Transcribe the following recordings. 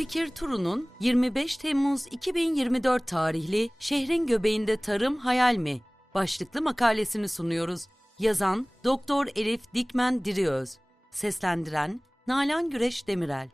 Fikir Turu'nun 25 Temmuz 2024 tarihli Şehrin Göbeğinde Tarım Hayal mi? başlıklı makalesini sunuyoruz. Yazan Doktor Elif Dikmen Diriöz. Seslendiren Nalan Güreş Demirel.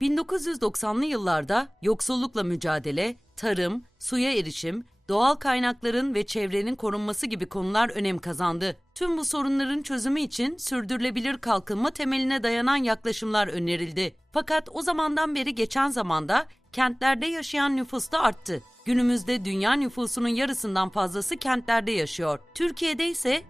1990'lı yıllarda yoksullukla mücadele, tarım, suya erişim, doğal kaynakların ve çevrenin korunması gibi konular önem kazandı. Tüm bu sorunların çözümü için sürdürülebilir kalkınma temeline dayanan yaklaşımlar önerildi. Fakat o zamandan beri geçen zamanda kentlerde yaşayan nüfus da arttı. Günümüzde dünya nüfusunun yarısından fazlası kentlerde yaşıyor. Türkiye'de ise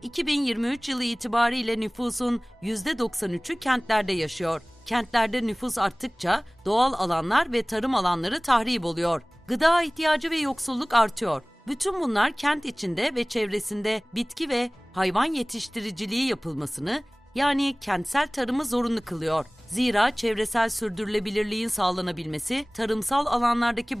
2023 yılı itibariyle nüfusun %93'ü kentlerde yaşıyor. Kentlerde nüfus arttıkça doğal alanlar ve tarım alanları tahrip oluyor. Gıda ihtiyacı ve yoksulluk artıyor. Bütün bunlar kent içinde ve çevresinde bitki ve hayvan yetiştiriciliği yapılmasını yani kentsel tarımı zorunlu kılıyor. Zira çevresel sürdürülebilirliğin sağlanabilmesi, tarımsal alanlardaki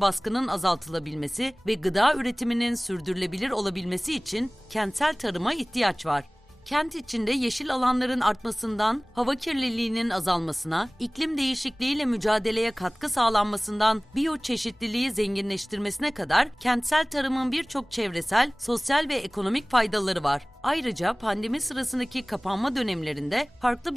baskının azaltılabilmesi ve gıda üretiminin sürdürülebilir olabilmesi için kentsel tarıma ihtiyaç var kent içinde yeşil alanların artmasından hava kirliliğinin azalmasına, iklim değişikliğiyle mücadeleye katkı sağlanmasından biyoçeşitliliği zenginleştirmesine kadar kentsel tarımın birçok çevresel, sosyal ve ekonomik faydaları var. Ayrıca pandemi sırasındaki kapanma dönemlerinde farklı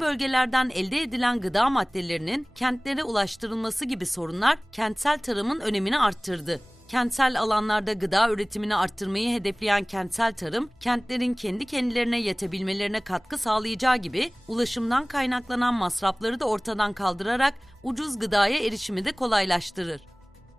bölgelerden elde edilen gıda maddelerinin kentlere ulaştırılması gibi sorunlar kentsel tarımın önemini arttırdı kentsel alanlarda gıda üretimini arttırmayı hedefleyen kentsel tarım, kentlerin kendi kendilerine yetebilmelerine katkı sağlayacağı gibi ulaşımdan kaynaklanan masrafları da ortadan kaldırarak ucuz gıdaya erişimi de kolaylaştırır.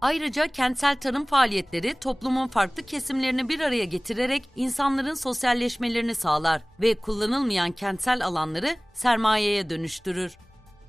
Ayrıca kentsel tarım faaliyetleri toplumun farklı kesimlerini bir araya getirerek insanların sosyalleşmelerini sağlar ve kullanılmayan kentsel alanları sermayeye dönüştürür.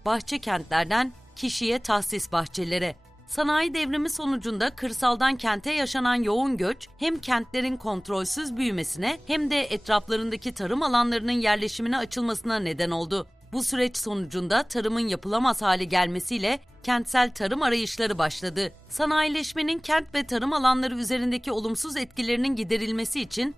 Bahçe kentlerden kişiye tahsis bahçelere, Sanayi devrimi sonucunda kırsaldan kente yaşanan yoğun göç hem kentlerin kontrolsüz büyümesine hem de etraflarındaki tarım alanlarının yerleşimine açılmasına neden oldu. Bu süreç sonucunda tarımın yapılamaz hale gelmesiyle kentsel tarım arayışları başladı. Sanayileşmenin kent ve tarım alanları üzerindeki olumsuz etkilerinin giderilmesi için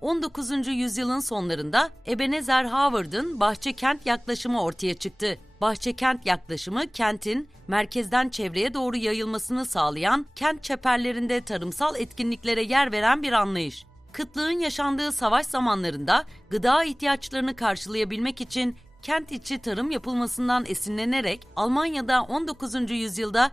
19. yüzyılın sonlarında Ebenezer Howard'ın bahçe kent yaklaşımı ortaya çıktı. Bahçe kent yaklaşımı kentin merkezden çevreye doğru yayılmasını sağlayan kent çeperlerinde tarımsal etkinliklere yer veren bir anlayış kıtlığın yaşandığı savaş zamanlarında gıda ihtiyaçlarını karşılayabilmek için kent içi tarım yapılmasından esinlenerek Almanya'da 19. yüzyılda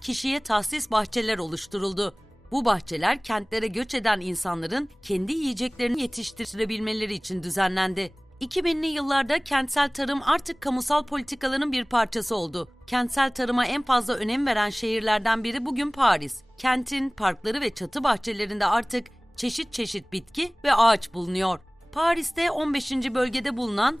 kişiye tahsis bahçeler oluşturuldu. Bu bahçeler kentlere göç eden insanların kendi yiyeceklerini yetiştirebilmeleri için düzenlendi. 2000'li yıllarda kentsel tarım artık kamusal politikaların bir parçası oldu. Kentsel tarıma en fazla önem veren şehirlerden biri bugün Paris. Kentin parkları ve çatı bahçelerinde artık çeşit çeşit bitki ve ağaç bulunuyor. Paris'te 15. bölgede bulunan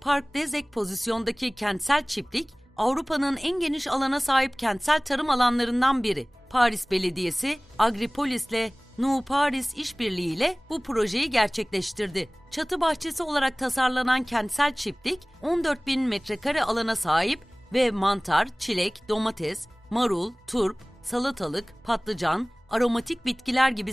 Park Dezek pozisyondaki kentsel çiftlik, Avrupa'nın en geniş alana sahip kentsel tarım alanlarından biri. Paris Belediyesi, Agripolis ile Nou Paris işbirliği ile bu projeyi gerçekleştirdi. Çatı bahçesi olarak tasarlanan kentsel çiftlik 14 bin metrekare alana sahip ve mantar, çilek, domates, marul, turp, salatalık, patlıcan, aromatik bitkiler gibi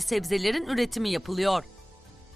sebzelerin üretimi yapılıyor.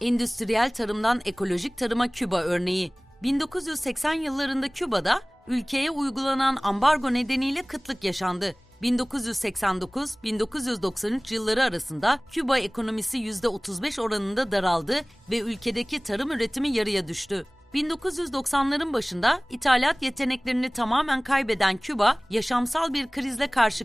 Endüstriyel tarımdan ekolojik tarıma Küba örneği. 1980 yıllarında Küba'da ülkeye uygulanan ambargo nedeniyle kıtlık yaşandı. 1989-1993 yılları arasında Küba ekonomisi %35 oranında daraldı ve ülkedeki tarım üretimi yarıya düştü. 1990'ların başında ithalat yeteneklerini tamamen kaybeden Küba yaşamsal bir krizle karşı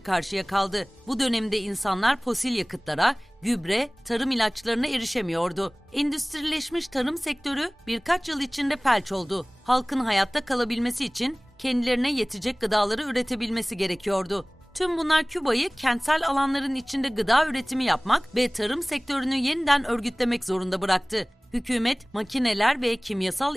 karşıya kaldı. Bu dönemde insanlar fosil yakıtlara, gübre, tarım ilaçlarına erişemiyordu. Endüstrileşmiş tarım sektörü birkaç yıl içinde felç oldu. Halkın hayatta kalabilmesi için kendilerine yetecek gıdaları üretebilmesi gerekiyordu. Tüm bunlar Küba'yı kentsel alanların içinde gıda üretimi yapmak ve tarım sektörünü yeniden örgütlemek zorunda bıraktı. Hükümet, makineler ve kimyasal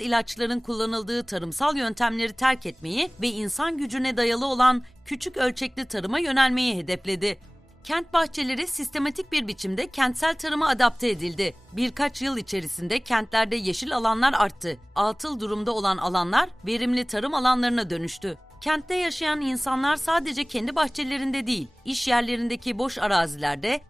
ilaçların kullanıldığı tarımsal yöntemleri terk etmeyi ve insan gücüne dayalı olan küçük ölçekli tarıma yönelmeyi hedefledi. Kent bahçeleri sistematik bir biçimde kentsel tarıma adapte edildi. Birkaç yıl içerisinde kentlerde yeşil alanlar arttı. Atıl durumda olan alanlar verimli tarım alanlarına dönüştü. Kentte yaşayan insanlar sadece kendi bahçelerinde değil, iş yerlerindeki boş arazilerde,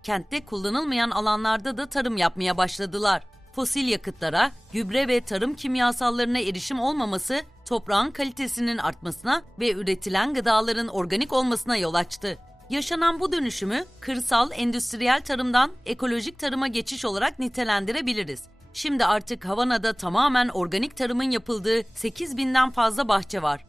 kentte kullanılmayan alanlarda da tarım yapmaya başladılar. Fosil yakıtlara, gübre ve tarım kimyasallarına erişim olmaması toprağın kalitesinin artmasına ve üretilen gıdaların organik olmasına yol açtı. Yaşanan bu dönüşümü kırsal endüstriyel tarımdan ekolojik tarıma geçiş olarak nitelendirebiliriz. Şimdi artık Havana'da tamamen organik tarımın yapıldığı 8 binden fazla bahçe var.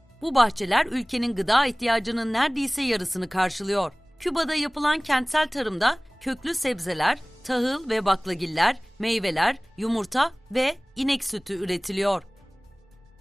Bu bahçeler ülkenin gıda ihtiyacının neredeyse yarısını karşılıyor. Küba'da yapılan kentsel tarımda köklü sebzeler, tahıl ve baklagiller, meyveler, yumurta ve inek sütü üretiliyor.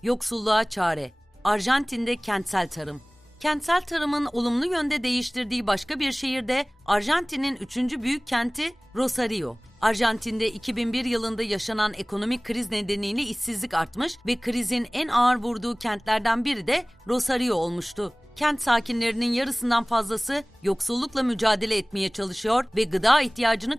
Yoksulluğa çare. Arjantin'de kentsel tarım. Kentsel tarımın olumlu yönde değiştirdiği başka bir şehirde Arjantin'in üçüncü büyük kenti Rosario. Arjantin'de 2001 yılında yaşanan ekonomik kriz nedeniyle işsizlik artmış ve krizin en ağır vurduğu kentlerden biri de Rosario olmuştu. Kent sakinlerinin yarısından fazlası yoksullukla mücadele etmeye çalışıyor ve gıda ihtiyacını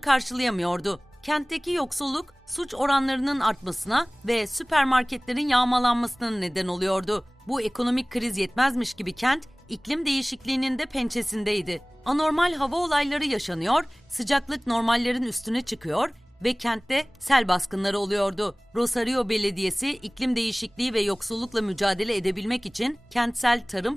karşılayamıyordu. Kentteki yoksulluk suç oranlarının artmasına ve süpermarketlerin yağmalanmasına neden oluyordu. Bu ekonomik kriz yetmezmiş gibi kent iklim değişikliğinin de pençesindeydi. Anormal hava olayları yaşanıyor, sıcaklık normallerin üstüne çıkıyor ve kentte sel baskınları oluyordu. Rosario Belediyesi iklim değişikliği ve yoksullukla mücadele edebilmek için kentsel tarım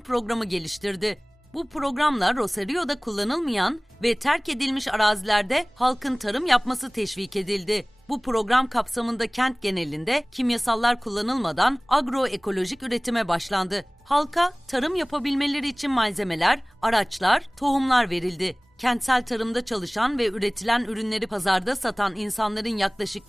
programı geliştirdi. Bu programla Rosario'da kullanılmayan ve terk edilmiş arazilerde halkın tarım yapması teşvik edildi. Bu program kapsamında kent genelinde kimyasallar kullanılmadan agroekolojik üretime başlandı. Halka tarım yapabilmeleri için malzemeler, araçlar, tohumlar verildi. Kentsel tarımda çalışan ve üretilen ürünleri pazarda satan insanların yaklaşık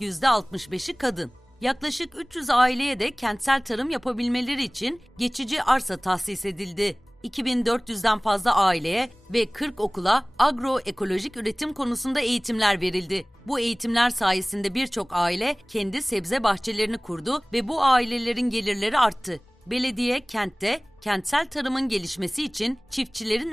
%65'i kadın. Yaklaşık 300 aileye de kentsel tarım yapabilmeleri için geçici arsa tahsis edildi. 2400'den fazla aileye ve 40 okula agroekolojik üretim konusunda eğitimler verildi. Bu eğitimler sayesinde birçok aile kendi sebze bahçelerini kurdu ve bu ailelerin gelirleri arttı. Belediye kentte kentsel tarımın gelişmesi için çiftçilerin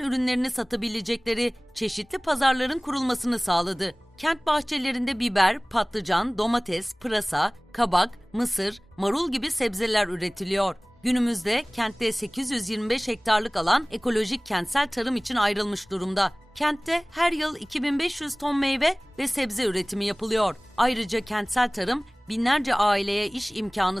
ürünlerini satabilecekleri çeşitli pazarların kurulmasını sağladı. Kent bahçelerinde biber, patlıcan, domates, pırasa, kabak, mısır, marul gibi sebzeler üretiliyor. Günümüzde kentte 825 hektarlık alan ekolojik kentsel tarım için ayrılmış durumda. Kentte her yıl 2500 ton meyve ve sebze üretimi yapılıyor. Ayrıca kentsel tarım binlerce aileye iş imkanı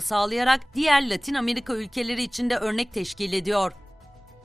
sağlayarak diğer Latin Amerika ülkeleri için de örnek teşkil ediyor.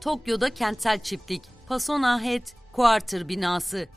Tokyo'da kentsel çiftlik, Pasona Head Quarter binası.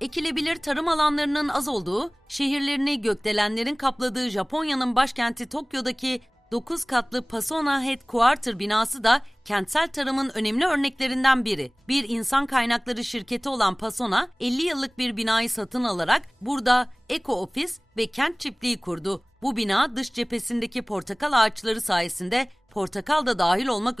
Ekilebilir tarım alanlarının az olduğu, şehirlerini gökdelenlerin kapladığı Japonya'nın başkenti Tokyo'daki 9 katlı Pasona Headquarter binası da kentsel tarımın önemli örneklerinden biri. Bir insan kaynakları şirketi olan Pasona, 50 yıllık bir binayı satın alarak burada eko ofis ve kent çiftliği kurdu. Bu bina dış cephesindeki portakal ağaçları sayesinde portakal da dahil olmak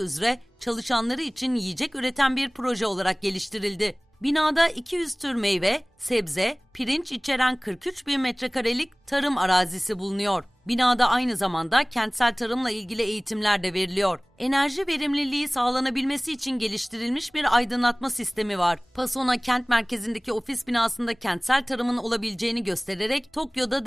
üzere çalışanları için yiyecek üreten bir proje olarak geliştirildi. Binada 200 tür meyve, sebze, pirinç içeren 43 bin metrekarelik tarım arazisi bulunuyor. Binada aynı zamanda kentsel tarımla ilgili eğitimler de veriliyor. Enerji verimliliği sağlanabilmesi için geliştirilmiş bir aydınlatma sistemi var. Pasona kent merkezindeki ofis binasında kentsel tarımın olabileceğini göstererek Tokyo'da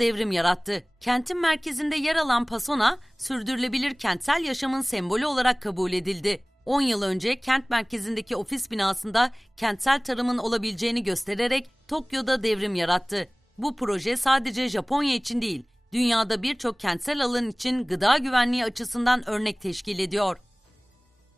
devrim yarattı. Kentin merkezinde yer alan Pasona, sürdürülebilir kentsel yaşamın sembolü olarak kabul edildi. 10 yıl önce kent merkezindeki ofis binasında kentsel tarımın olabileceğini göstererek Tokyo'da devrim yarattı. Bu proje sadece Japonya için değil, dünyada birçok kentsel alan için gıda güvenliği açısından örnek teşkil ediyor.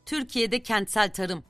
Türkiye'de kentsel tarım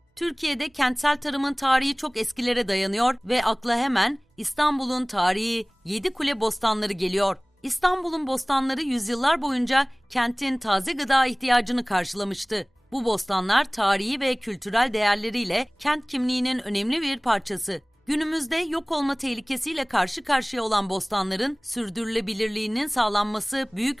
Türkiye'de kentsel tarımın tarihi çok eskilere dayanıyor ve akla hemen İstanbul'un tarihi Yedi Kule bostanları geliyor. İstanbul'un bostanları yüzyıllar boyunca kentin taze gıda ihtiyacını karşılamıştı. Bu bostanlar tarihi ve kültürel değerleriyle kent kimliğinin önemli bir parçası. Günümüzde yok olma tehlikesiyle karşı karşıya olan bostanların sürdürülebilirliğinin sağlanması büyük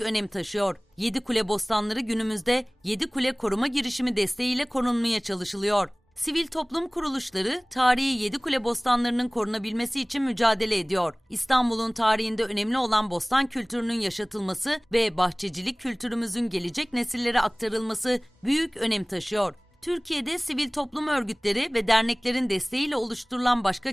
önem taşıyor. Yedi Kule bostanları günümüzde Yedi Kule koruma girişimi desteğiyle korunmaya çalışılıyor. Sivil toplum kuruluşları tarihi Yedi Kule bostanlarının korunabilmesi için mücadele ediyor. İstanbul'un tarihinde önemli olan bostan kültürünün yaşatılması ve bahçecilik kültürümüzün gelecek nesillere aktarılması büyük önem taşıyor. Türkiye'de sivil toplum örgütleri ve derneklerin desteğiyle oluşturulan başka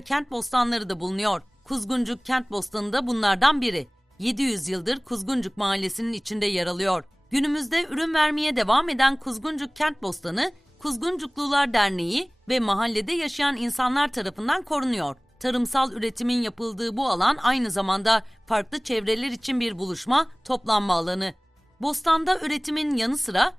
kent bostanları da bulunuyor. Kuzguncuk Kent Bostanı da bunlardan biri. 700 yıldır Kuzguncuk Mahallesi'nin içinde yer alıyor. Günümüzde ürün vermeye devam eden Kuzguncuk Kent Bostanı, Kuzguncuklular Derneği ve mahallede yaşayan insanlar tarafından korunuyor. Tarımsal üretimin yapıldığı bu alan aynı zamanda farklı çevreler için bir buluşma, toplanma alanı. Bostanda üretimin yanı sıra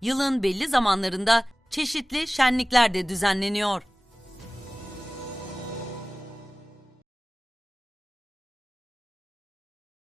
yılın belli zamanlarında çeşitli şenlikler de düzenleniyor.